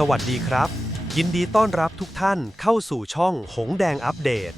สวัสดีครับ ยินดีต้อนรับทุกท่านเข้าสู่ช่องหงแดงอัปเดต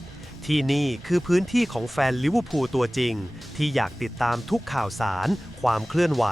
ที่นี่คือพื้นที่ของแฟนลิเวอร์พูลตัวจริง ที่อยากติดตามทุกข่าวสาร ความเคลื่อนไหว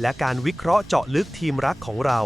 และการวิเคราะห์เจาะลึกทีมรักของเรา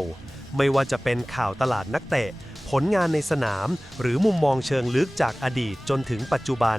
ไม่ว่าจะเป็นข่าวตลาดนักเตะ ผลงานในสนาม หรือมุมมองเชิงลึกจากอดีตจนถึงปัจจุบัน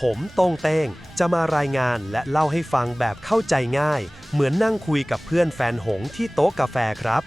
ผมต้งเต้งจะมารายงานและเล่าให้ฟังแบบเข้าใจง่าย เหมือนนั่งคุยกับเพื่อนแฟนหงที่โต๊ะกาแฟครับ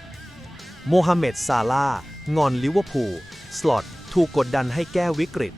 โมฮัมเหม็ดซาลาห์งอนลิเวอร์พูล สล็อตถูกกดดันให้แก้วิกฤต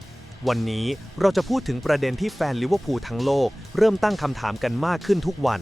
วันนี้เราจะพูดถึงประเด็นที่แฟนลิเวอร์พูลทั้งโลก เริ่มตั้งคำถามกันมากขึ้นทุกวัน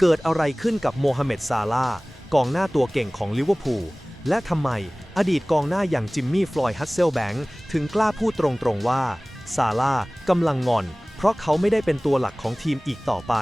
เกิดอะไรขึ้นกับโมฮัมเหม็ดซาลาห์กองหน้าตัวเก่งของลิเวอร์พูล และทำไมอดีตกองหน้าอย่างจิมมี่ฟลอยด์ฮัสเซลแบงค์ถึงกล้าพูดตรงๆว่าซาลาห์กำลังงอน เพราะเขาไม่ได้เป็นตัวหลักของทีมอีกต่อไป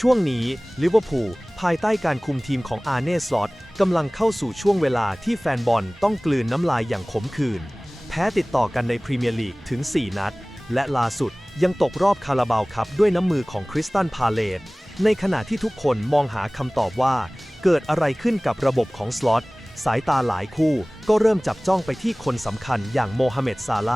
ช่วงนี้ลิเวอร์พูล ภายใต้การคุมทีมของอาร์เน่สล็อตกำลังเข้าสู่ช่วงเวลาที่แฟนบอลต้องกลืนน้ำลายอย่างขมขื่น แพ้ติดต่อกันในพรีเมียร์ลีกถึง 4 นัด และล่าสุดยังตกรอบคาราบาวคัพด้วยน้ำมือของคริสตันพาเลตในขณะที่ทุกคนมองหาคำตอบว่า เกิดอะไรขึ้นกับระบบของสลอตสายตาหลายคู่ก็เริ่มจับจ้องไปที่คนสำคัญอย่างโมฮัมเหม็ดซาล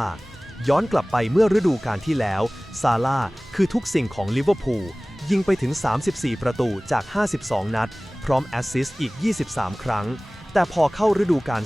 าห์ ย้อนกลับไปเมื่อฤดูกาลที่แล้ว ซาลาคือทุกสิ่งของลิเวอร์พูลยิงไปถึง 34 ประตูจาก 52 นัด พร้อมแอสซิสต์อีก 23 ครั้ง แต่พอเข้าฤดูกาล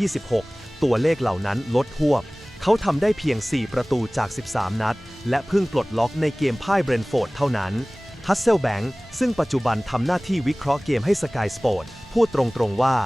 2025-26 ตัวเลขเหล่านั้นลดหวบ เขาทำได้เพียง 4 ประตูจาก 13 นัด และเพิ่งปลดล็อกในเกมพ่ายเบรนโฟร์ดเท่านั้น ฮัสเซลแบงค์ซึ่งปัจจุบันทำหน้าที่วิเคราะห์เกมให้สกายสปอร์ตพูดตรงๆว่า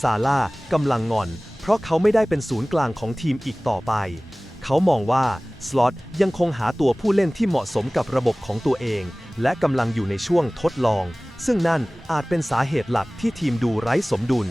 ซาร่ากำลังงอน ราะเขาไม่ได้เป็นศูนย์กลางของทีมอีกต่อไป เขามองว่าสล็อตยังคงหาตัวผู้เล่นที่เหมาะสมกับระบบของตัวเอง และกำลังอยู่ในช่วงทดลอง ซึ่งนั่นอาจเป็นสาเหตุหลักที่ทีมดูไร้สมดุล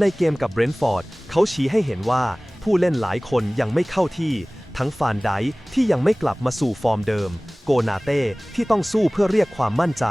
ในเกมกับเบรนท์ฟอร์ดเขาชี้ให้เห็นว่าผู้เล่นหลายคนยังไม่เข้าที่ ทั้งฟานไดที่ยังไม่กลับมาสู่ฟอร์มเดิม โกนาเต้ที่ต้องสู้เพื่อเรียกความมั่นใจ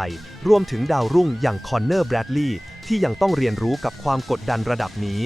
รวมถึงดาวรุ่งอย่างคอนเนอร์แบรดลีย์ที่ยังต้องเรียนรู้กับความกดดันระดับนี้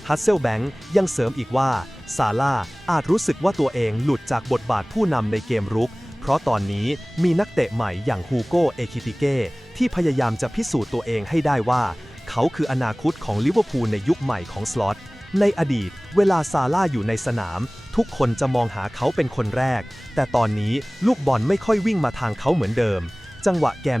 ฮัสเซลแบงค์ยังเสริมอีกว่า ซาร่าอาจรู้สึกว่าตัวเองหลุดจากบทบาทผู้นำในเกมรุก เพราะตอนนี้มีนักเตะใหม่อย่างฮูโกเอคิติเก้ที่พยายามจะพิสูจน์ตัวเองให้ได้ว่า เขาคืออนาคตของลิเวอร์พูลในยุคใหม่ของสล็อตในอดีต เวลาซาร่าอยู่ในสนาม ทุกคนจะมองหาเขาเป็นคนแรก แต่ตอนนี้ลูกบอลไม่ค่อยวิ่งมาทางเขาเหมือนเดิม จังหวะแกม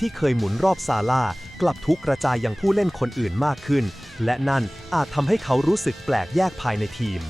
ที่เคยหมุนรอบซาร่า กลับทุกกระจายยังผู้เล่นคนอื่นมากขึ้น และนั่นอาจทำให้เขารู้สึกแปลกแยกภายในทีม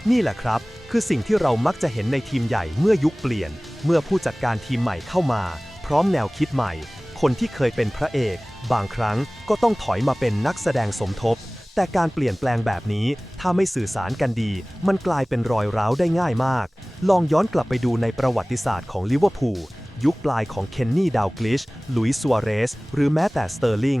นี่แหละครับ คือสิ่งที่เรามักจะเห็นในทีมใหญ่เมื่อยุคเปลี่ยน เมื่อผู้จัดการทีมใหม่เข้ามา พร้อมแนวคิดใหม่ คนที่เคยเป็นพระเอก บางครั้งก็ต้องถอยมาเป็นนักแสดงสมทบ แต่การเปลี่ยนแปลงแบบนี้ ถ้าไม่สื่อสารกันดี มันกลายเป็นรอยร้าวได้ง่ายมาก ลองย้อนกลับไปดูในประวัติศาสตร์ของลิเวอร์พูล ยุคปลายของเคนนี่ดาวกลิช ลุยส์ซัวเรส หรือแม้แต่สเตอร์ลิง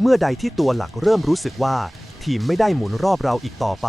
เมื่อใดที่ตัวหลักเริ่มรู้สึกว่า ทีมไม่ได้หมุนรอบเราอีกต่อไป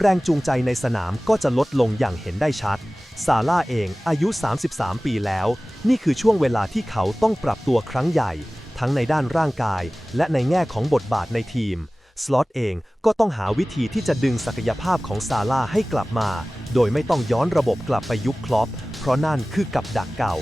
แรงจูงใจในสนามก็จะลดลงอย่างเห็นได้ชัด ซาร่าเองอายุ 33 ปีแล้ว นี่คือช่วงเวลาที่เขาต้องปรับตัวครั้งใหญ่ ทั้งในด้านร่างกาย และในแง่ของบทบาทในทีมสล็อตเองก็ต้องหาวิธีที่จะดึงศักยภาพของซาร่าให้กลับมา โดยไม่ต้องย้อนระบบกลับไปยุคคลอป เพราะนั่นคือกับดักเก่า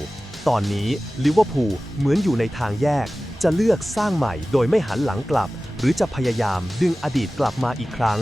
ตอนนี้ลิเวอร์พูลเหมือนอยู่ในทางแยก จะเลือกสร้างใหม่โดยไม่หันหลังกลับ หรือจะพยายามดึงอดีตกลับมาอีกครั้ง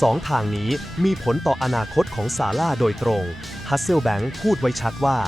สองทางนี้มีผลต่ออนาคตของซาร่าโดยตรงฮัสเซลแบงค์พูดไว้ชัดว่า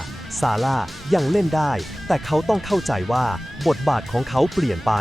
ซาร่ายังเล่นได้ แต่เขาต้องเข้าใจว่าบทบาทของเขาเปลี่ยนไป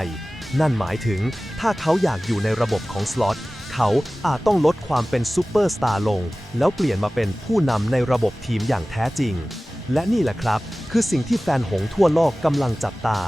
นั่นหมายถึง ถ้าเขาอยากอยู่ในระบบของสล็อตเขาอาจต้องลดความเป็นซูเปอร์สตาร์ลง แล้วเปลี่ยนมาเป็นผู้นำในระบบทีมอย่างแท้จริง และนี่แหละครับ คือสิ่งที่แฟนหงทั่วโลกกำลังจับตา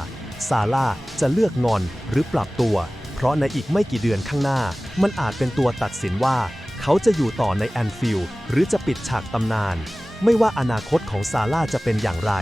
ซาร่าจะเลือกงอนหรือปรับตัว เพราะในอีกไม่กี่เดือนข้างหน้า มันอาจเป็นตัวตัดสินว่า เขาจะอยู่ต่อในแอนฟิลด์หรือจะปิดฉากตำนาน ไม่ว่าอนาคตของซาร่าจะเป็นอย่างไร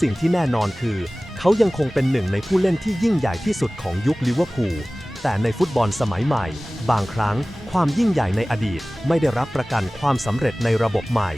สิ่งที่แน่นอนคือ เขายังคงเป็นหนึ่งในผู้เล่นที่ยิ่งใหญ่ที่สุดของยุคลิเวอร์พูลแต่ในฟุตบอลสมัยใหม่ บางครั้งความยิ่งใหญ่ในอดีต ไม่ได้รับประกันความสำเร็จในระบบใหม่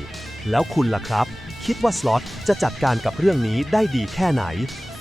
แล้วคุณล่ะครับ คิดว่าสล็อตจะจัดการกับเรื่องนี้ได้ดีแค่ไหน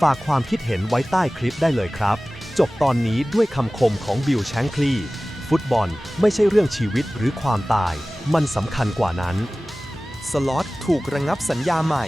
ฝากความคิดเห็นไว้ใต้คลิปได้เลยครับ จบตอนนี้ด้วยคำคมของบิลแชงคลีย์ฟุตบอลไม่ใช่เรื่องชีวิตหรือความตาย มันสำคัญกว่านั้น สล็อตถูกระงับสัญญาใหม่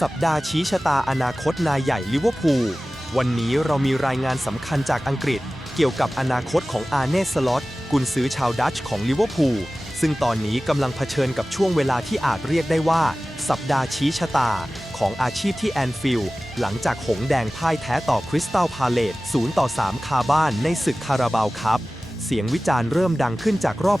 สัปดาห์ชี้ชะตาอนาคตนายใหญ่ลิเวอร์พูล วันนี้เรามีรายงานสำคัญจากอังกฤษ เกี่ยวกับอนาคตของอาเนสสล็อตกุนซือชาวดัตช์ของลิเวอร์พูล ซึ่งตอนนี้กำลังเผชิญกับช่วงเวลาที่อาจเรียกได้ว่า สัปดาห์ชี้ชะตา ของอาชีพที่แอนฟิลหลังจากหงแดงพ่ายแท้ต่อคริสตัลพาเลต0ต่อ 3 คาบ้านในศึกคาราบาวครับ เสียงวิจารณ์เริ่มดังขึ้นจากรอบ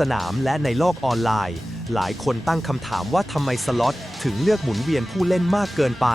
สนามและในโลกออนไลน์ หลายคนตั้งคำถามว่าทำไมสล็อตถึงเลือกหมุนเวียนผู้เล่นมากเกินไป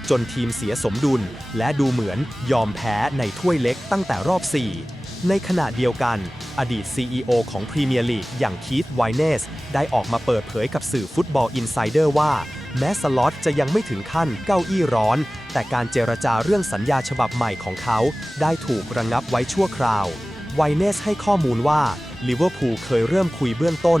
จนทีมเสียสมดุล และดูเหมือนยอมแพ้ในถ้วยเล็กตั้งแต่รอบ 4 ในขณะเดียวกัน อดีต CEO ของพรีเมียร์ลีกอย่างคีธไวเนสได้ออกมาเปิดเผยกับสื่อฟุตบอลอินไซเดอร์ว่า แม้สล็อตจะยังไม่ถึงขั้นเก้าอี้ร้อน แต่การเจรจาเรื่องสัญญาฉบับใหม่ของเขา ได้ถูกระงับไว้ชั่วคราวไวเนสให้ข้อมูลว่าลิเวอร์พูลเคยเริ่มคุยเบื้องต้น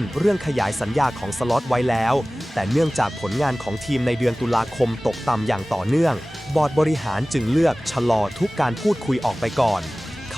เรื่องขยายสัญญาของสล็อตไว้แล้ว แต่เนื่องจากผลงานของทีมในเดือนตุลาคมตกต่ำอย่างต่อเนื่อง บอร์ดบริหารจึงเลือกชะลอทุกการพูดคุยออกไปก่อน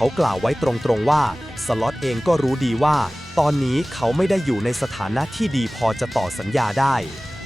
เขากล่าวไว้ตรงๆว่า สล็อตเองก็รู้ดีว่า ตอนนี้เขาไม่ได้อยู่ในสถานะที่ดีพอจะต่อสัญญาได้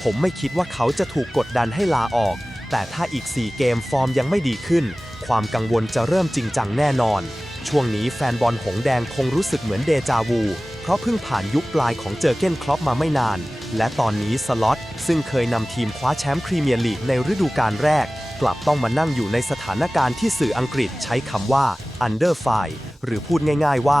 ผมไม่คิดว่าเขาจะถูกกดดันให้ลาออก แต่ถ้าอีก 4 เกมฟอร์มยังไม่ดีขึ้น ความกังวลจะเริ่มจริงจังแน่นอน ช่วงนี้แฟนบอลหงแดงคงรู้สึกเหมือนเดจาวู เพราะเพิ่งผ่านยุคปลายของเจอเก้นคล็อปมาไม่นาน และตอนนี้สล็อตซึ่งเคยนำทีมคว้าแชมป์พรีเมียร์ลีกในฤดูกาลแรกกลับต้องมานั่งอยู่ในสถานการณ์ที่สื่ออังกฤษใช้คำว่า under fire หรือพูดง่ายๆว่า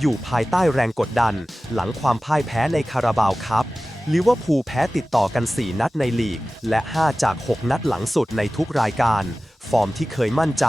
อยู่ภายใต้แรงกดดัน หลังความพ่ายแพ้ในคาราบาวครับลิเวอร์พูลแพ้ติดต่อกัน 4 นัดในลีก และ 5 จาก 6 นัดหลังสุดในทุกรายการ ฟอร์มที่เคยมั่นใจ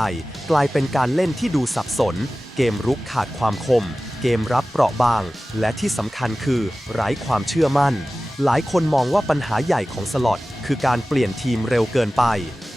กลายเป็นการเล่นที่ดูสับสน เกมรุกขาดความคม เกมรับเปราะบาง และที่สำคัญคือไร้ความเชื่อมั่น หลายคนมองว่าปัญหาใหญ่ของสล็อตคือการเปลี่ยนทีมเร็วเกินไป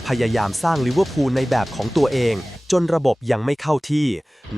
พยายามสร้างลิเวอร์พูลในแบบของตัวเอง จนระบบยังไม่เข้าที่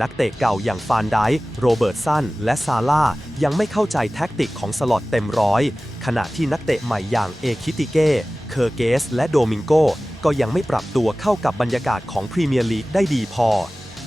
นักเตะเก่าอย่างฟานไดโรเบิร์ตสัน และซาร่ายังไม่เข้าใจแท็กติกของสล็อตเต็มร้อย ขณะที่นักเตะใหม่อย่างเอคิติเก้ เคอร์เกส และโดมิงโก ก็ยังไม่ปรับตัวเข้ากับบรรยากาศของพรีเมียร์ลีกได้ดีพอ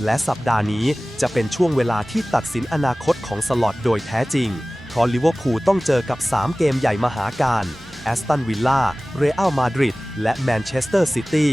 และสัปดาห์นี้จะเป็นช่วงเวลาที่ตัดสินอนาคตของสล็อตโดยแท้จริง เพราะลิเวอร์พูลต้องเจอกับ 3 เกมใหญ่มหาการ แอสตันวิลล่า เรอัลมาดริด และแมนเชสเตอร์ซิตี้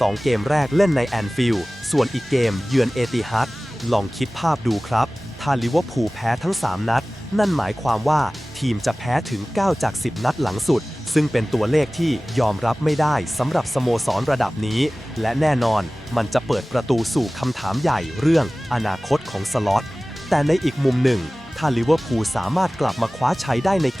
สองเกมแรกเล่นในแอนฟิลด์ส่วนอีกเกมเยือนเอติฮัดลองคิดภาพดูครับ ถ้าลิเวอร์พูลแพ้ทั้ง 3 นัด นั่นหมายความว่าทีมจะแพ้ถึง 9 จาก 10 นัดหลังสุด ซึ่งเป็นตัวเลขที่ยอมรับไม่ได้สำหรับสโมสรระดับนี้ และแน่นอนมันจะเปิดประตูสู่คำถามใหญ่เรื่องอนาคตของสล็อตแต่ในอีกมุมหนึ่ง ถ้าลิเวอร์พูลสามารถกลับมาคว้าชัยได้ในเ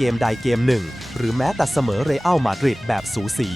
กมใดเกมหนึ่ง หรือแม้แต่เสมอเรอัลมาดริดแบบสูสี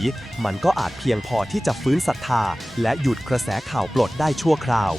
มันก็อาจเพียงพอที่จะฟื้นศรัทธา และหยุดกระแสข่าวปลดได้ชั่วคราว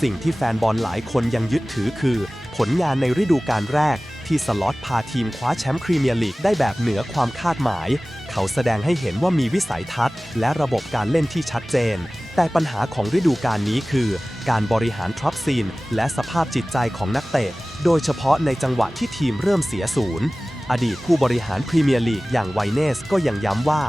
สิ่งที่แฟนบอลหลายคนยังยึดถือคือ ผลงานในฤดูกาลแรกที่สล็อตพาทีมคว้าแชมป์พรีเมียร์ลีกได้แบบเหนือความคาดหมาย เขาแสดงให้เห็นว่ามีวิสัยทัศน์ และระบบการเล่นที่ชัดเจน แต่ปัญหาของฤดูกาลนี้คือ การบริหารทรัพซีนและสภาพจิตใจของนักเตะ โดยเฉพาะในจังหวะที่ทีมเริ่มเสียศูนย์ อดีตผู้บริหารพรีเมียร์ลีกอย่างไวเนสก็ยังย้ำว่า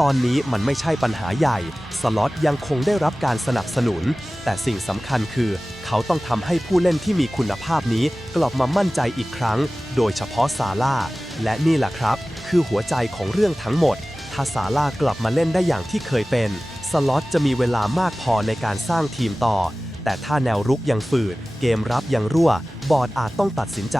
ตอนนี้มันไม่ใช่ปัญหาใหญ่ สล็อตยังคงได้รับการสนับสนุน แต่สิ่งสำคัญคือ เขาต้องทำให้ผู้เล่นที่มีคุณภาพนี้กลับมามั่นใจอีกครั้ง โดยเฉพาะซาร่าและนี่แหละครับ คือหัวใจของเรื่องทั้งหมดถ้าซาร่ากลับมาเล่นได้อย่างที่เคยเป็น สล็อตจะมีเวลามากพอในการสร้างทีมต่อ แต่ถ้าแนวรุกยังฝืด เกมรับยังรั่ว บอร์ดอาจต้องตัดสินใจ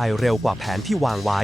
เร็วกว่าแผนที่วางไว้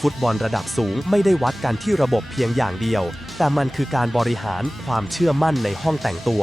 ฟุตบอลระดับสูงไม่ได้วัดกันที่ระบบเพียงอย่างเดียว แต่มันคือการบริหารความเชื่อมั่นในห้องแต่งตัว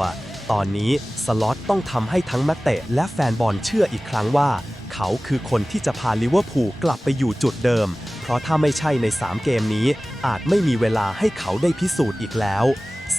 ตอนนี้สล็อตต้องทำให้ทั้งนักเตะและแฟนบอลเชื่ออีกครั้งว่า เขาคือคนที่จะพาลิเวอร์พูลกลับไปอยู่จุดเดิม เพราะถ้าไม่ใช่ใน 3 เกมนี้ อาจไม่มีเวลาให้เขาได้พิสูจน์อีกแล้ว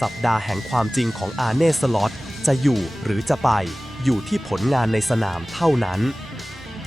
สัปดาห์แห่งความจริงของอาเน่สล็อตจะอยู่หรือจะไป อยู่ที่ผลงานในสนามเท่านั้น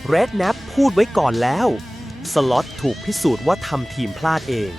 เรดแนปพูดไว้ก่อนแล้ว สล็อตถูกพิสูจน์ว่าทำทีมพลาดเอง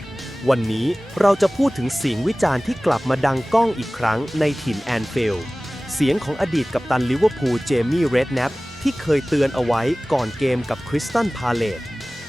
วันนี้เราจะพูดถึงเสียงวิจารณ์ที่กลับมาดังก้องอีกครั้งในถิ่นแอนฟิลด์เสียงของอดีตกัปตันลิเวอร์พูลเจมี่เรดแนปที่เคยเตือนเอาไว้ก่อนเกมกับคริสตันพาเลต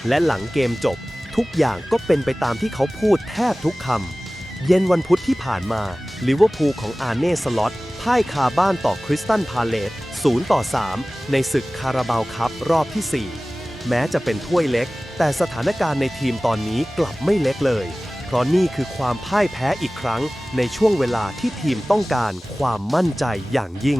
และหลังเกมจบ ทุกอย่างก็เป็นไปตามที่เขาพูดแทบทุกคำ เย็นวันพุธที่ผ่านมาลิเวอร์พูลของอาร์เน่สล็อตพ่ายคาบ้านต่อคริสตันพาเลต0ต่อ 3 ในศึกคาราบาวคัพรอบที่ 4 แม้จะเป็นถ้วยเล็ก แต่สถานการณ์ในทีมตอนนี้กลับไม่เล็กเลย เพราะนี่คือความพ่ายแพ้อีกครั้ง ในช่วงเวลาที่ทีมต้องการความมั่นใจอย่างยิ่ง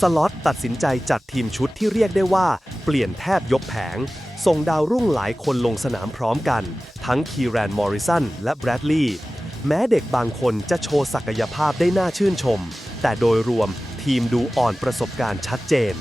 สล็อตตัดสินใจจัดทีมชุดที่เรียกได้ว่า เปลี่ยนแทบยกแผง ส่งดาวรุ่งหลายคนลงสนามพร้อมกัน ทั้งคีแรนมอริสันและแบรดลีย์ แม้เด็กบางคนจะโชว์ศักยภาพได้น่าชื่นชม แต่โดยรวมทีมดูอ่อนประสบการณ์ชัดเจน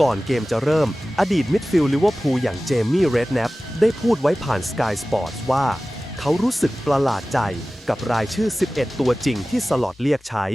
ก่อนเกมจะเริ่ม อดีตมิดฟิลด์ลิเวอร์พูลอย่างเจมี่เรดแนปได้พูดไว้ผ่าน Sky Sports ว่า เขารู้สึกประหลาดใจกับรายชื่อ 11 ตัวจริงที่สลอตเรียกใช้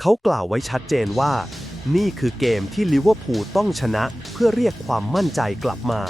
เขากล่าวไว้ชัดเจนว่า นี่คือเกมที่ลิเวอร์พูลต้องชนะเพื่อเรียกความมั่นใจกลับมา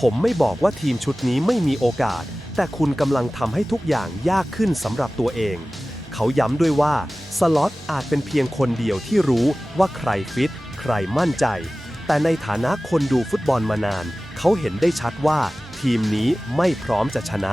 ผมไม่บอกว่าทีมชุดนี้ไม่มีโอกาส แต่คุณกำลังทำให้ทุกอย่างยากขึ้นสำหรับตัวเอง เขาย้ำด้วยว่าสล็อตอาจเป็นเพียงคนเดียวที่รู้ว่าใครฟิต ใครมั่นใจ แต่ในฐานะคนดูฟุตบอลมานาน เขาเห็นได้ชัดว่า ทีมนี้ไม่พร้อมจะชนะ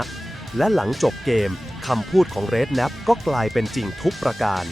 และหลังจบเกมคำพูดของเรดแนปก็กลายเป็นจริงทุกประการ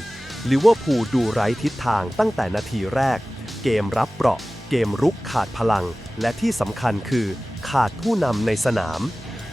ลิเวอร์พูลดูไร้ทิศทางตั้งแต่นาทีแรก เกมรับเปราะ เกมรุกขาดพลัง และที่สำคัญคือ ขาดผู้นำในสนาม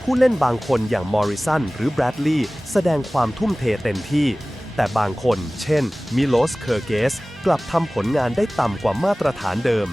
ผู้เล่นบางคนอย่างมอริสันหรือแบรดลีย์แสดงความทุ่มเทเต็มที่ แต่บางคน เช่น มิโลส เคอร์เกส กลับทำผลงานได้ต่ำกว่ามาตรฐานเดิม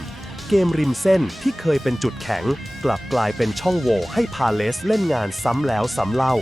เกมริมเส้นที่เคยเป็นจุดแข็ง กลับกลายเป็นช่องโหว่ให้พาเลสเล่นงานซ้ำแล้วซ้ำเล่า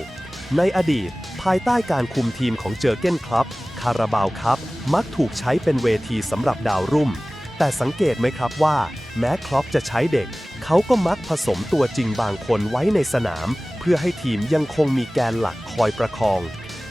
ในอดีต ภายใต้การคุมทีมของเจอเก้นคลับ คาราบาวครับ มักถูกใช้เป็นเวทีสำหรับดาวรุ่ม แต่สังเกตไหมครับว่า แม้คลอปจะใช้เด็ก เขาก็มักผสมตัวจริงบางคนไว้ในสนาม เพื่อให้ทีมยังคงมีแกนหลักคอยประคอง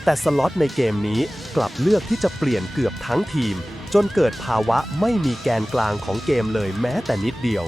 แต่สล็อตในเกมนี้กลับเลือกที่จะเปลี่ยนเกือบทั้งทีม จนเกิดภาวะไม่มีแกนกลางของเกมเลยแม้แต่นิดเดียว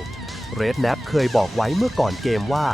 เรดแนปเคยบอกไว้เมื่อก่อนเกมว่า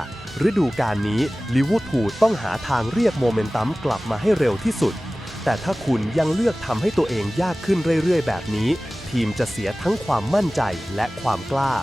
ฤดูกาลนี้ลิเวอร์พูลต้องหาทางเรียกโมเมนตัมกลับมาให้เร็วที่สุด แต่ถ้าคุณยังเลือกทำให้ตัวเองยากขึ้นเรื่อยๆ แบบนี้ ทีมจะเสียทั้งความมั่นใจและความกล้า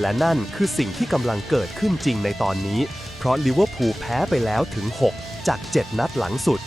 และนั่นคือสิ่งที่กำลังเกิดขึ้นจริงในตอนนี้ เพราะลิเวอร์พูลแพ้ไปแล้วถึง 6 จาก 7 นัดหลังสุด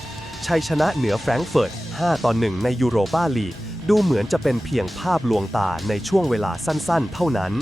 ชัยชนะเหนือแฟรงก์เฟิร์ต 5 ต่อ 1 ในยูโรปาลีก ดูเหมือนจะเป็นเพียงภาพลวงตาในช่วงเวลาสั้นๆ เท่านั้น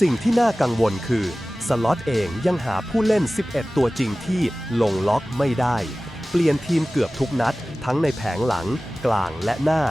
สิ่งที่น่ากังวลคือสล็อตเองยังหาผู้เล่น 11 ตัวจริงที่ลงล็อกไม่ได้ เปลี่ยนทีมเกือบทุกนัด ทั้งในแผงหลัง กลางและหน้า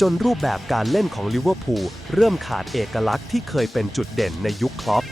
จนรูปแบบการเล่นของลิเวอร์พูลเริ่มขาดเอกลักษณ์ที่เคยเป็นจุดเด่นในยุคคลอป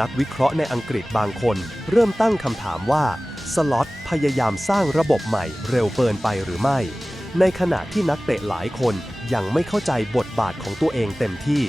นักวิเคราะห์ในอังกฤษบางคน เริ่มตั้งคำถามว่า สล็อตพยายามสร้างระบบใหม่เร็วเกินไปหรือไม่ ในขณะที่นักเตะหลายคนยังไม่เข้าใจบทบาทของตัวเองเต็มที่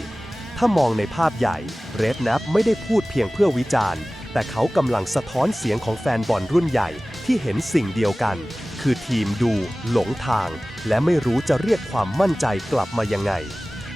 ถ้ามองในภาพใหญ่ เรดแนปไม่ได้พูดเพียงเพื่อวิจารณ์ แต่เขากำลังสะท้อนเสียงของแฟนบอลรุ่นใหญ่ที่เห็นสิ่งเดียวกัน คือทีมดูหลงทาง และไม่รู้จะเรียกความมั่นใจกลับมายังไง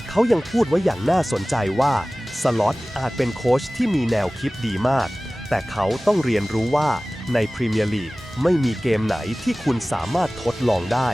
เขายังพูดไว้อย่างน่าสนใจว่าสล็อตอาจเป็นโค้ชที่มีแนวคิดดีมาก แต่เขาต้องเรียนรู้ว่าในพรีเมียร์ลีกไม่มีเกมไหนที่คุณสามารถทดลองได้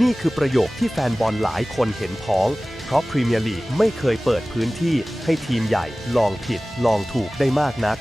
นี่คือประโยคที่แฟนบอลหลายคนเห็นพ้อง เพราะพรีเมียร์ลีกไม่เคยเปิดพื้นที่ให้ทีมใหญ่ลองผิดลองถูกได้มากนัก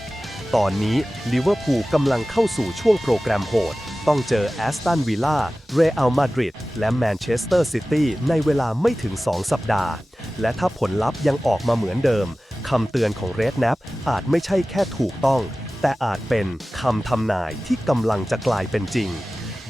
ตอนนี้ลิเวอร์พูลกำลังเข้าสู่ช่วงโปรแกรมโหด ต้องเจอแอสตันวิลล่า เรอัลมาดริด และแมนเชสเตอร์ซิตี้ในเวลาไม่ถึง 2 สัปดาห์ และถ้าผลลัพธ์ยังออกมาเหมือนเดิม คำเตือนของเรดแนปอาจไม่ใช่แค่ถูกต้อง แต่อาจเป็นคำทำนายที่กำลังจะกลายเป็นจริง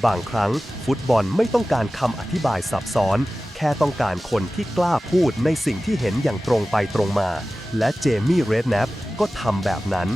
บางครั้งฟุตบอลไม่ต้องการคำอธิบายซับซ้อน แค่ต้องการคนที่กล้าพูดในสิ่งที่เห็นอย่างตรงไปตรงมา และเจมี่เรดแนปก็ทำแบบนั้น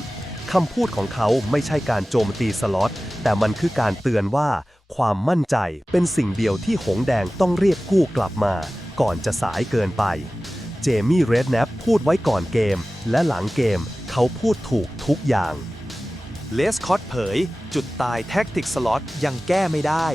คำพูดของเขาไม่ใช่การโจมตีสล็อต แต่มันคือการเตือนว่า ความมั่นใจเป็นสิ่งเดียวที่หงแดงต้องเรียกกู้กลับมา ก่อนจะสายเกินไป เจมี่เรดแนปพูดไว้ก่อนเกม และหลังเกมเขาพูดถูกทุกอย่าง เลสคอตเผย จุดตายแท็กติกสล็อตยังแก้ไม่ได้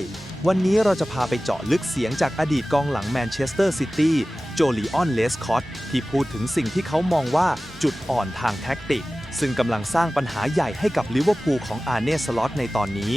วันนี้เราจะพาไปเจาะลึกเสียงจากอดีตกองหลังแมนเชสเตอร์ซิตี้โจลีออนเลสคอตที่พูดถึงสิ่งที่เขามองว่าจุดอ่อนทางแท็กติก ซึ่งกำลังสร้างปัญหาใหญ่ให้กับลิเวอร์พูลของอาเน่สล็อตในตอนนี้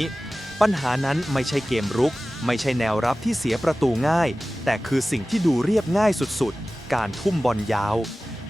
ปัญหานั้นไม่ใช่เกมรุก ไม่ใช่แนวรับที่เสียประตูง่าย แต่คือสิ่งที่ดูเรียบง่ายสุดๆ การทุ่มบอลยาว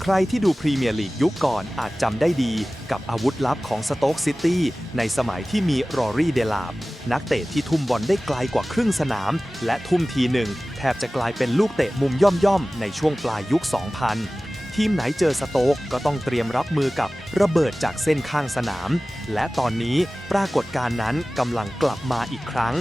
ใครที่ดูพรีเมียร์ลีกยุคก่อนอาจจำได้ดีกับอาวุธลับของสโต๊กซิตี้ในสมัยที่มีรอรี่เดลาบนักเตะที่ทุ่มบอลได้ไกลกว่าครึ่งสนาม และทุ่มทีหนึ่งแทบจะกลายเป็นลูกเตะมุมย่อมๆในช่วงปลายยุค 2000 ทีมไหนเจอสโต๊กก็ต้องเตรียมรับมือกับระเบิดจากเส้นข้างสนาม และตอนนี้ปรากฏการณ์นั้นกำลังกลับมาอีกครั้ง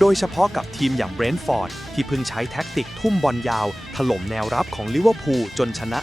โดยเฉพาะกับทีมอย่างเบรนท์ฟอร์ดที่เพิ่งใช้แท็กติกทุ่มบอลยาว ถล่มแนวรับของลิเวอร์พูลจนชนะ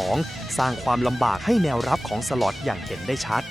3-2 สร้างความลำบากให้แนวรับของสล็อตอย่างเห็นได้ชัด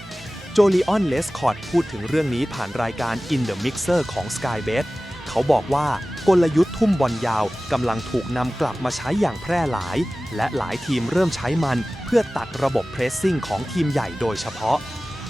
โจลีออนเลสคอตพูดถึงเรื่องนี้ผ่านรายการ In the Mixer ของ Sky b e t เขาบอกว่ากลยุทธ์ทุ่มบอลยาวกำลังถูกนำกลับมาใช้อย่างแพร่หลาย และหลายทีมเริ่มใช้มันเพื่อตัดระบบเพรสซิ่งของทีมใหญ่โดยเฉพาะ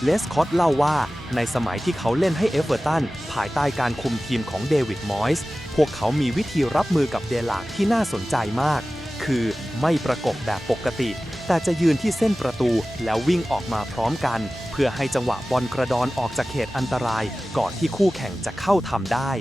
เลสคอตเล่าว่าในสมัยที่เขาเล่นให้เอเวอร์ตันภายใต้การคุมทีมของเดวิดมอยส์พวกเขามีวิธีรับมือกับเดลากที่น่าสนใจมาก คือไม่ประกบแบบปกติ แต่จะยืนที่เส้นประตูแล้ววิ่งออกมาพร้อมกัน เพื่อให้จังหวะบอลกระดอนออกจากเขตอันตราย ก่อนที่คู่แข่งจะเข้าทำได้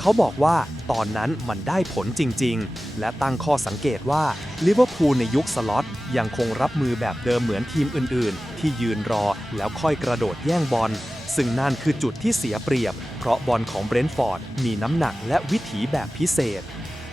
เขาบอกว่าตอนนั้นมันได้ผลจริง ๆ และตั้งข้อสังเกตว่าลิเวอร์พูลในยุคสล็อตยังคงรับมือแบบเดิมเหมือนทีมอื่น ๆ ที่ยืนรอแล้วค่อยกระโดดแย่งบอล ซึ่งนั่นคือจุดที่เสียเปรียบ เพราะบอลของเบรนท์ฟอร์ดมีน้ำหนักและวิถีแบบพิเศษ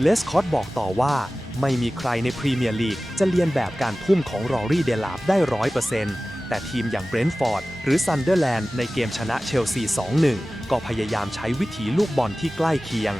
เลสคอตบอกต่อว่า ไม่มีใครในพรีเมียร์ลีกจะเรียนแบบการทุ่มของรอรี่เดลาฟได้ร้อยเปอร์เซ็นต์ แต่ทีมอย่างเบรนท์ฟอร์ดหรือซันเดอร์แลนด์ในเกมชนะเชลซี 2-1 ก็พยายามใช้วิถีลูกบอลที่ใกล้เคียง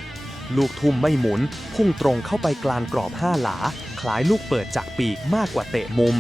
ลูกทุ่มไม่หมุน พุ่งตรงเข้าไปกลางกรอบ5หลา คล้ายลูกเปิดจากปีกมากกว่าเตะมุม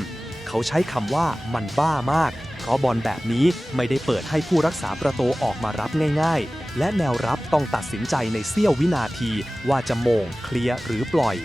เขาใช้คำว่ามันบ้ามาก เพราะบอลแบบนี้ไม่ได้เปิดให้ผู้รักษาประตูออกมารับง่ายๆ และแนวรับต้องตัดสินใจในเสี้ยววินาทีว่าจะโมงเคลียร์หรือปล่อย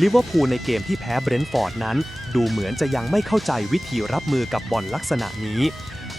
ลิเวอร์พูลในเกมที่แพ้เบรนท์ฟอร์ดนั้น ดูเหมือนจะยังไม่เข้าใจวิธีรับมือกับบอลลักษณะนี้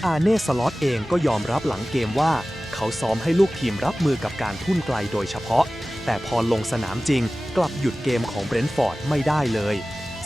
อาเน่สล็อตเองก็ยอมรับหลังเกมว่า เขาซ้อมให้ลูกทีมรับมือกับการทุ่นไกลโดยเฉพาะ แต่พอลงสนามจริง กลับหยุดเกมของเบรนท์ฟอร์ดไม่ได้เลย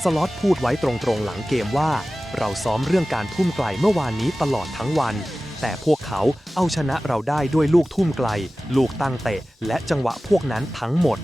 สล็อตพูดไว้ตรงๆหลังเกมว่า เราซ้อมเรื่องการทุ่มไกลเมื่อวานนี้ตลอดทั้งวันแต่พวกเขาเอาชนะเราได้ด้วยลูกทุ่มไกล ลูกตั้งเตะ และจังหวะพวกนั้นทั้งหมด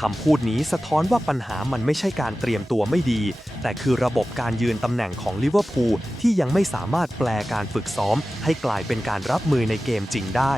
คำพูดนี้สะท้อนว่าปัญหามันไม่ใช่การเตรียมตัวไม่ดี แต่คือระบบการยืนตำแหน่งของลิเวอร์พูลที่ยังไม่สามารถแปลการฝึกซ้อม ให้กลายเป็นการรับมือในเกมจริงได้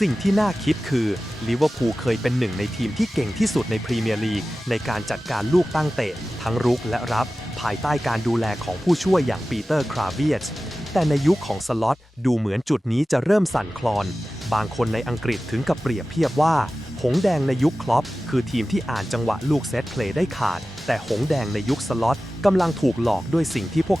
สิ่งที่น่าคิดคือลิเวอร์พูลเคยเป็นหนึ่งในทีมที่เก่งที่สุดในพรีเมียร์ลีกในการจัดการลูกตั้งเตะ ทั้งรุกและรับ ภายใต้การดูแลของผู้ช่วยอย่างปีเตอร์คราเวียสแต่ในยุคของสล็อตดูเหมือนจุดนี้จะเริ่มสั่นคลอน บางคนในอังกฤษถึงกับเปรียบเทียบว่า หงแดงในยุคคลอปคือทีมที่อ่านจังหวะลูกเซตเพลย์ได้ขาด แต่หงแดงในยุคสล็อตกำลังถูกหลอกด้วยสิ่งที่พวก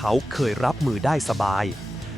เขาเคยรับมือได้สบาย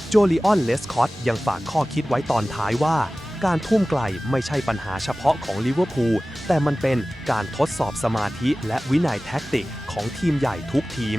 โจลิออนเลสคอตยังฝากข้อคิดไว้ตอนท้ายว่า การทุ่มไกลไม่ใช่ปัญหาเฉพาะของลิเวอร์พูลแต่มันเป็นการทดสอบสมาธิและวินัยแท็กติกของทีมใหญ่ทุกทีม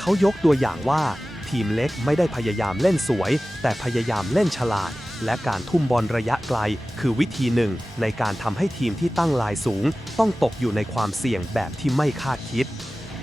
เขายกตัวอย่างว่า ทีมเล็กไม่ได้พยายามเล่นสวย แต่พยายามเล่นฉลาด และการทุ่มบอลระยะไกล คือวิธีหนึ่ง ในการทำให้ทีมที่ตั้งลายสูง ต้องตกอยู่ในความเสี่ยงแบบที่ไม่คาดคิด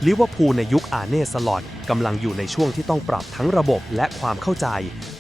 ลิเวอร์พูลในยุคอาเน่สลอตกำลังอยู่ในช่วงที่ต้องปรับทั้งระบบและความเข้าใจ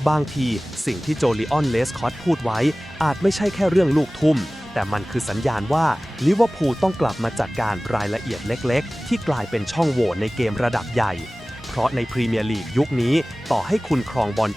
บางทีสิ่งที่โจลิออนเลสคอตพูดไว้ อาจไม่ใช่แค่เรื่องลูกทุ่ม แต่มันคือสัญญาณว่าลิเวอร์พูลต้องกลับมาจัดการรายละเอียดเล็กๆ ที่กลายเป็นช่องโหว่ในเกมระดับใหญ่ เพราะในพรีเมียร์ลีกยุคนี้ ต่อให้คุณครองบอล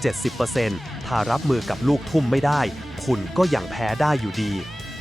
70% ถ้ารับมือกับลูกทุ่มไม่ได้ คุณก็ยังแพ้ได้อยู่ดี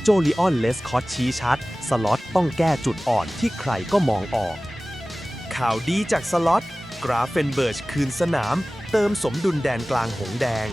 โจลิออนเลสคอตชี้ชัด สล็อตต้องแก้จุดอ่อนที่ใครก็มองออก ข่าวดีจากสล็อต กราเฟนเบิร์ชคืนสนาม เติมสมดุลแดนกลางหงแดง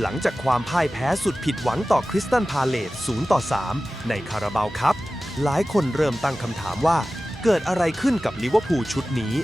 หลังจากความพ่ายแพ้สุดผิดหวังต่อคริสตันพาเลต0ต่อ 3 ในคาราบาวครับ หลายคนเริ่มตั้งคำถามว่า เกิดอะไรขึ้นกับลิเวอร์พูลชุดนี้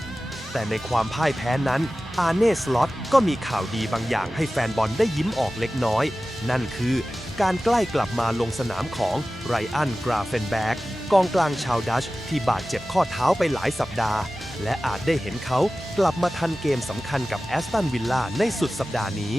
แต่ในความพ่ายแพ้นั้น อาเน่สล็อตก็มีข่าวดีบางอย่างให้แฟนบอลได้ยิ้มออกเล็กน้อย นั่นคือการใกล้กลับมาลงสนามของไรอันกราเฟนแบกกองกลางชาวดัชที่บาดเจ็บข้อเท้าไปหลายสัปดาห์ และอาจได้เห็นเขากลับมาทันเกมสำคัญกับแอสตันวิลล่าในสุดสัปดาห์นี้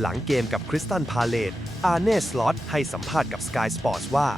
หลังเกมกับคริสตันพาเลตอาเน่สล็อตให้สัมภาษณ์กับ Sky Sports ว่า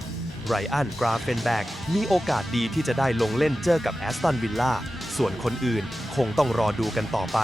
ไรอันกราเฟนแบกมีโอกาสดีที่จะได้ลงเล่นเจอกับแอสตันวิลล่า ส่วนคนอื่นคงต้องรอดูกันต่อไป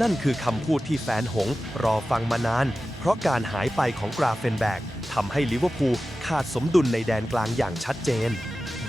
นั่นคือคำพูดที่แฟนหงรอฟังมานาน เพราะการหายไปของกราเฟนแบกทำให้ลิเวอร์พูลขาดสมดุลในแดนกลางอย่างชัดเจน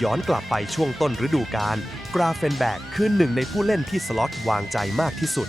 ย้อนกลับไปช่วงต้นฤดูกาลกราเฟนแบกคือหนึ่งในผู้เล่นที่สล็อตวางใจมากที่สุด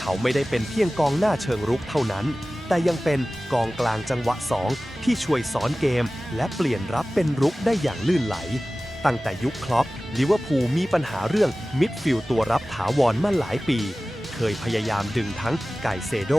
เขาไม่ได้เป็นเพียงกองหน้าเชิงรุกเท่านั้น แต่ยังเป็นกองกลางจังหวะ 2 ที่ช่วยสอนเกม และเปลี่ยนรับเป็นรุกได้อย่างลื่นไหล ตั้งแต่ยุคคลอปลิเวอร์พูลมีปัญหาเรื่องมิดฟิลด์ตัวรับถาวรมาหลายปี เคยพยายามดึงทั้งไกเซโด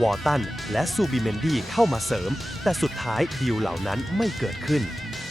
วอร์ตัน และซูบิเมนดีเข้ามาเสริม แต่สุดท้ายดีลเหล่านั้นไม่เกิดขึ้น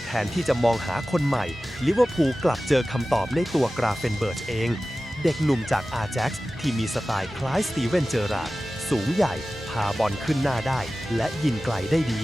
แทนที่จะมองหาคนใหม่ลิเวอร์พูลกลับเจอคำตอบในตัวกราเฟนเบิร์ชเอง เด็กหนุ่มจากอาแจ็กซ์ที่มีสไตล์คล้ายสตีเวนเจอราร์ดสูงใหญ่ พาบอลขึ้นหน้าได้ และยิงไกลได้ดี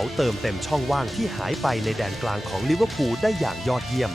เขาเติมเต็มช่องว่างที่หายไปในแดนกลางของลิเวอร์พูลได้อย่างยอดเยี่ยม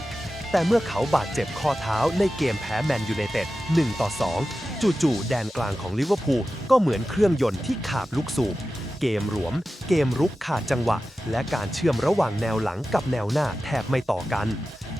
แต่เมื่อเขาบาดเจ็บข้อเท้าในเกมแพ้แมนยูไนเต็ด1ต่อ2 จู่ๆแดนกลางของลิเวอร์พูลก็เหมือนเครื่องยนต์ที่ขาดลูกสูบเกมหลวม เกมรุกขาดจังหวะ และการเชื่อมระหว่างแนวหลังกับแนวหน้าแทบไม่ต่อกัน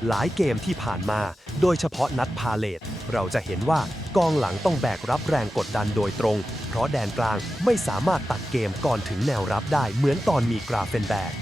หลายเกมที่ผ่านมา โดยเฉพาะนัดพาเลตเราจะเห็นว่ากองหลังต้องแบกรับแรงกดดันโดยตรง เพราะแดนกลางไม่สามารถตัดเกมก่อนถึงแนวรับได้เหมือนตอนมีกราเฟนแบก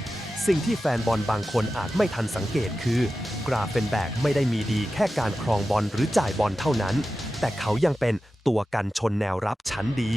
สิ่งที่แฟนบอลบางคนอาจไม่ทันสังเกตคือกราเฟนแบกไม่ได้มีดีแค่การครองบอลหรือจ่ายบอลเท่านั้น แต่เขายังเป็น ตัวกันชนแนวรับชั้นดี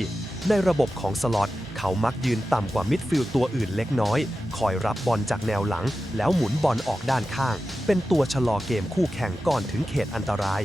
ในระบบของสล็อตเขามักยืนต่ำกว่ามิดฟิลด์ตัวอื่นเล็กน้อย คอยรับบอลจากแนวหลัง แล้วหมุนบอลออกด้านข้าง เป็นตัวชะลอเกมคู่แข่งก่อนถึงเขตอันตราย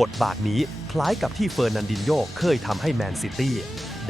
บทบาทนี้คล้ายกับที่เฟอร์นันดินโยเคยทำให้แมนซิตี้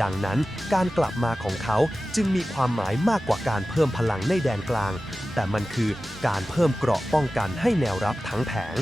ดังนั้นการกลับมาของเขาจึงมีความหมายมากกว่าการเพิ่มพลังในแดนกลาง แต่มันคือการเพิ่มเกราะป้องกันให้แนวรับทั้งแผง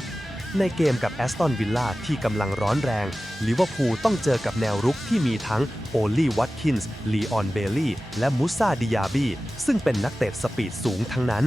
ในเกมกับแอสตันวิลล่าที่กำลังร้อนแรงลิเวอร์พูลต้องเจอกับแนวรุกที่มีทั้งโอลีวัตคินส์ลีออนเบลลี่และมูซาดิยาบีซึ่งเป็นนักเตะสปีดสูงทั้งนั้น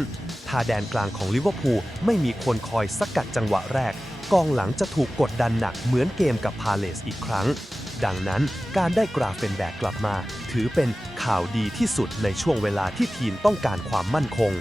ถ้าแดนกลางของลิเวอร์พูลไม่มีคนคอยสกัดจังหวะแรก กองหลังจะถูกกดดันหนักเหมือนเกมกับพาเลสอีกครั้ง ดังนั้นการได้กราเฟนแบกกลับมา ถือเป็นข่าวดีที่สุดในช่วงเวลาที่ทีมต้องการความมั่นคง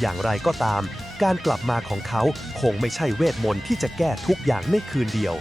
อย่างไรก็ตาม การกลับมาของเขาคงไม่ใช่เวทมนต์ที่จะแก้ทุกอย่างในคืนเดียว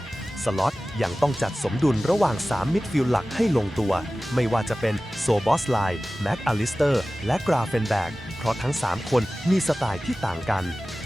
สล็อตยังต้องจัดสมดุลระหว่าง 3 มิดฟิลด์หลักให้ลงตัว ไม่ว่าจะเป็นโซบอสไลแม็กอลิสเตอร์ และกราเฟนแบก เพราะทั้ง 3 คนมีสไตล์ที่ต่างกัน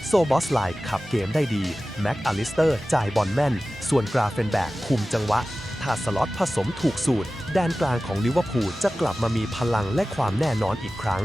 โซบอสไลขับเกมได้ดี แม็กอลิสเตอร์จ่ายบอลแม่น ส่วนกราเฟนแบกคุมจังหวะ ถ้าสล็อตผสมถูกสูตร แดนกลางของลิเวอร์พูลจะกลับมามีพลังและความแน่นอนอีกครั้ง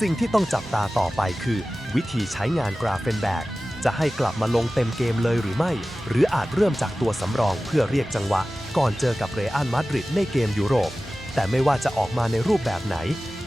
สิ่งที่ต้องจับตาต่อไปคือ วิธีใช้งานกราเฟนแบกจะให้กลับมาลงเต็มเกมเลยหรือไม่ หรืออาจเริ่มจากตัวสำรองเพื่อเรียกจังหวะ ก่อนเจอกับเรอัลมาดริดในเกมยุโรป แต่ไม่ว่าจะออกมาในรูปแบบไหน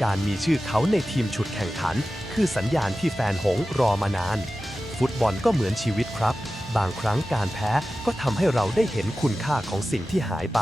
การมีชื่อเขาในทีมชุดแข่งขัน คือสัญญาณที่แฟนหงรอมานาน ฟุตบอลก็เหมือนชีวิตครับ บางครั้งการแพ้ก็ทำให้เราได้เห็นคุณค่าของสิ่งที่หายไป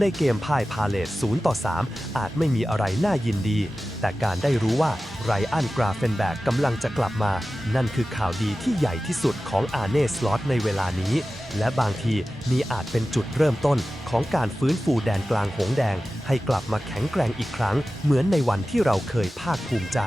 ในเกมพ่ายพาเลต0ต่อ 3 อาจไม่มีอะไรน่ายินดี แต่การได้รู้ว่าไรอันกราเฟนแบกกำลังจะกลับมา นั่นคือข่าวดีที่ใหญ่ที่สุดของอาเน่สล็อตในเวลานี้ และบางทีนี่อาจเป็นจุดเริ่มต้นของการฟื้นฟูแดนกลางหงแดง ให้กลับมาแข็งแกร่งอีกครั้ง เหมือนในวันที่เราเคยภาคภูมิใจ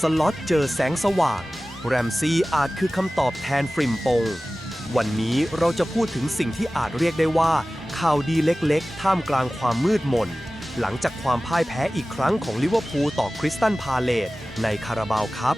สล็อตเจอแสงสว่างแรมซีอาจคือคำตอบแทนฟริมปง วันนี้เราจะพูดถึงสิ่งที่อาจเรียกได้ว่า ข่าวดีเล็กๆ ท่ามกลางความมืดมน หลังจากความพ่ายแพ้อีกครั้งของลิเวอร์พูลต่อคริสตันพาเลตในคาราบาวครับ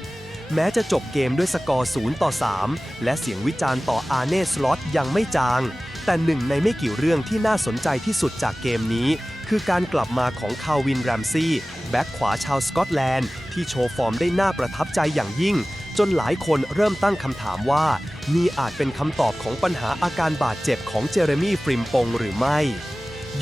แม้จะจบเกมด้วยสกอร์0ต่อ 3 และเสียงวิจารณ์ต่ออาเน่สล็อตยังไม่จาง แต่หนึ่งในไม่กี่เรื่องที่น่าสนใจที่สุดจากเกมนี้ คือการกลับมาของคาวินแรมซี่แบ็กขวาชาวสกอตแลนด์ที่โชว์ฟอร์มได้น่าประทับใจอย่างยิ่ง จนหลายคนเริ่มตั้งคำถามว่า นี่อาจเป็นคำตอบของปัญหาอาการบาดเจ็บของเจเรมี่ฟริมปงหรือไม่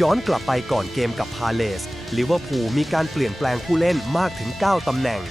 ย้อนกลับไปก่อนเกมกับพาเลสลิเวอร์พูลมีการเปลี่ยนแปลงผู้เล่นมากถึง 9 ตำแหน่ง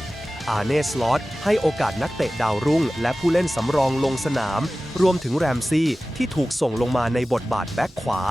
อาเนสลอตให้โอกาสนักเตะดาวรุ่ง และผู้เล่นสำรองลงสนาม รวมถึงแรมซี่ที่ถูกส่งลงมาในบทบาทแบ็คขวา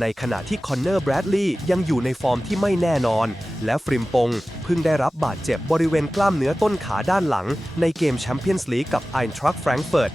ในขณะที่คอนเนอร์แบรดลีย์ยังอยู่ในฟอร์มที่ไม่แน่นอน และฟริมปงเพิ่งได้รับบาดเจ็บบริเวณกล้ามเนื้อต้นขาด้านหลัง ในเกมแชมเปี้ยนส์ลีกกับไอ n ทรัคแฟรงก์เฟิร์ต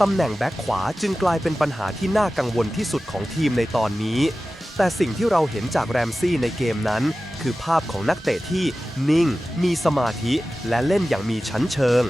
ตำแหน่งแบ็คขวาจึงกลายเป็นปัญหาที่น่ากังวลที่สุดของทีมในตอนนี้ แต่สิ่งที่เราเห็นจากแรมซี่ในเกมนั้น คือภาพของนักเตะที่นิ่ง มีสมาธิ และเล่นอย่างมีชั้นเชิง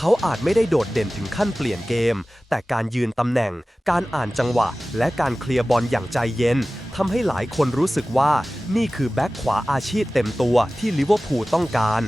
เขาอาจไม่ได้โดดเด่นถึงขั้นเปลี่ยนเกม แต่การยืนตำแหน่ง การอ่านจังหวะ และการเคลียร์บอลอย่างใจเย็นทำให้หลายคนรู้สึกว่านี่คือแบ็คขวาอาชีพเต็มตัวที่ลิเวอร์พูลต้องการ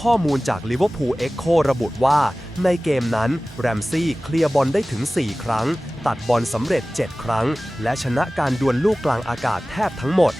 ข้อมูลจากลิเวอร์พูลเอ็กโคระบุว่า ในเกมนั้นแรมซี่เคลียร์บอลได้ถึง 4 ครั้ง ตัดบอลสำเร็จ 7 ครั้ง และชนะการดวลลูกกลางอากาศแทบทั้งหมด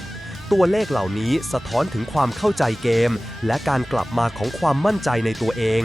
ตัวเลขเหล่านี้สะท้อนถึงความเข้าใจเกม และการกลับมาของความมั่นใจในตัวเอง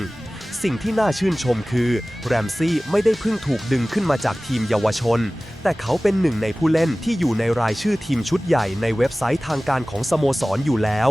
สิ่งที่น่าชื่นชมคือ แรมซี่ไม่ได้เพิ่งถูกดึงขึ้นมาจากทีมเยาวชน แต่เขาเป็นหนึ่งในผู้เล่นที่อยู่ในรายชื่อทีมชุดใหญ่ในเว็บไซต์ทางการของสโมสรอยู่แล้ว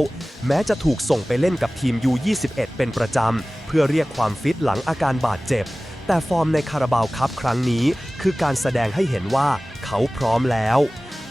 แม้จะถูกส่งไปเล่นกับทีม U21 เป็นประจำเพื่อพื่อเรียกความฟิตหลังอาการบาดเจ็บ แต่ฟอร์มในคาราบาวคัพครั้งนี้ คือการแสดงให้เห็นว่าเขาพร้อมแล้ว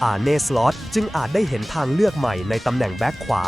อาเนสลอตจึงอาจได้เห็นทางเลือกใหม่ในตำแหน่งแบ็คขวา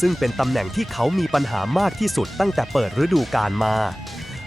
ซึ่งเป็นตำแหน่งที่เขามีปัญหามากที่สุดตั้งแต่เปิดฤดูกาลมา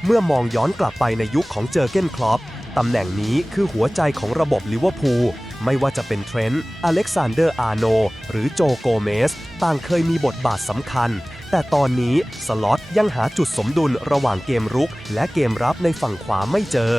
เมื่อมองย้อนกลับไปในยุคของเจอเกนคลอปตำแหน่งนี้คือหัวใจของระบบลิเวอร์พูลไม่ว่าจะเป็นเทรนต์อเล็กซานเดอร์อาร์โน หรือโจโกเมส ต่างเคยมีบทบาทสำคัญ แต่ตอนนี้สล็อตยังหาจุดสมดุลระหว่างเกมรุก และเกมรับในฝั่งขวาไม่เจอ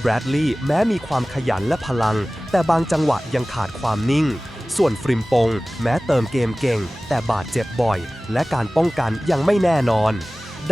แบรดลีย์แม้มีความขยันและพลัง แต่บางจังหวะยังขาดความนิ่ง ส่วนฟริมปง แม้เติมเกมเก่ง แต่บาดเจ็บบ่อย และการป้องกันยังไม่แน่นอน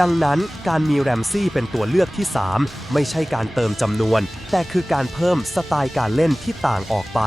ดังนั้นการมีแรมซี่เป็นตัวเลือกที่ 3 ไม่ใช่การเติมจำนวน แต่คือการเพิ่มสไตล์การเล่นที่ต่างออกไป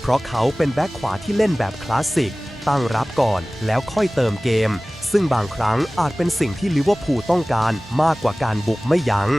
เพราะเขาเป็นแบ็คขวาที่เล่นแบบคลาสสิก ตั้งรับก่อนแล้วค่อยเติมเกม ซึ่งบางครั้งอาจเป็นสิ่งที่ลิเวอร์พูลต้องการมากกว่าการบุกไม่ยัง้ง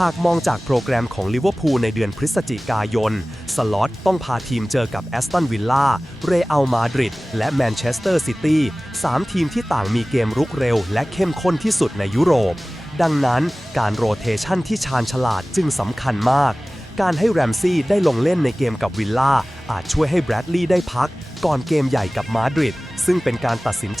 หากมองจากโปรแกรมของลิเวอร์พูลในเดือนพฤศจิกายน สล็อตต้องพาทีมเจอกับแอสตันวิลล่า เรอัลมาดริด และแมนเชสเตอร์ซิตี้สามทีมที่ต่างมีเกมรุกเร็ว และเข้มข้นที่สุดในยุโรป ดังนั้นการโรเทชันที่ชาญฉลาดจึงสำคัญมาก การให้แรมซี่ได้ลงเล่นในเกมกับวิลล่าอาจช่วยให้แบรดลีย์ได้พัก ก่อนเกมใหญ่กับมาดริด ซึ่งเป็นการตัดสินใ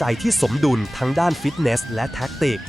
จที่สมดุลทั้งด้านฟิตเนสและแท็กติก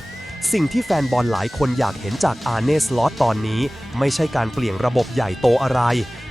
สิ่งที่แฟนบอลหลายคนอยากเห็นจากอาร์เนสลอตตอนนี้ ไม่ใช่การเปลี่ยนระบบใหญ่โตอะไร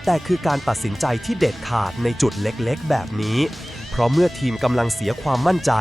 แต่คือการตัดสินใจที่เด็ดขาดในจุดเล็กๆ แบบนี้ เพราะเมื่อทีมกำลังเสียความมั่นใจ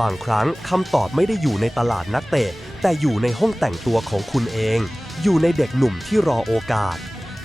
บางครั้งคำตอบไม่ได้อยู่ในตลาดนักเตะ แต่อยู่ในห้องแต่งตัวของคุณเอง อยู่ในเด็กหนุ่มที่รอโอกาส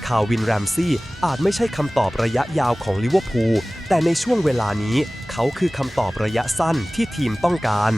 คาวินแรมซี่อาจไม่ใช่คำตอบระยะยาวของลิเวอร์พูลแต่ในช่วงเวลานี้ เขาคือคำตอบระยะสั้นที่ทีมต้องการ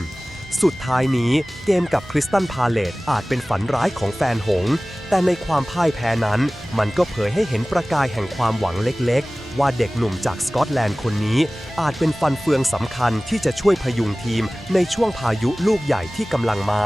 สุดท้ายนี้เกมกับคริสตันพาเลตอาจเป็นฝันร้ายของแฟนหง แต่ในความพ่ายแพ้นั้น มันก็เผยให้เห็นประกายแห่งความหวังเล็กๆ ว่าเด็กหนุ่มจากสกอตแลนด์คนนี้ อาจเป็นฟันเฟืองสำคัญที่จะช่วยพยุงทีมในช่วงพายุลูกใหญ่ที่กำลังมา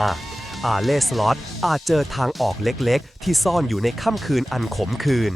อาเล่สล็อตอาจเจอทางออกเล็กๆ ที่ซ่อนอยู่ในค่ำคืนอันขมขื่น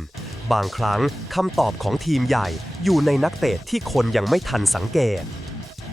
บางครั้งคำตอบของทีมใหญ่อยู่ในนักเตะที่คนยังไม่ทันสังเกต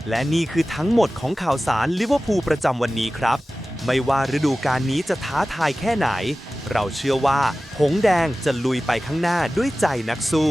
และนี่คือทั้งหมดของข่าวสารลิเวอร์พูลประจำวันนี้ครับ ไม่ว่าฤดูกาลนี้จะท้าทายแค่ไหน เราเชื่อว่า หงแดงจะลุยไปข้างหน้าด้วยใจนักสู้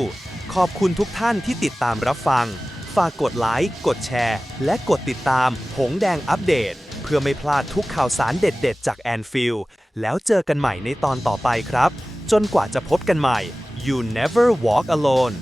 ขอบคุณทุกท่านที่ติดตามรับฟัง ฝากกดไลค์ กดแชร์ และกดติดตาม หงแดงอัปเดต เพื่อไม่พลาดทุกข่าวสารเด็ด ๆ จากแอนฟิลด์แล้วเจอกันใหม่ในตอนต่อไปครับ จนกว่าจะพบกันใหม่ you never walk alone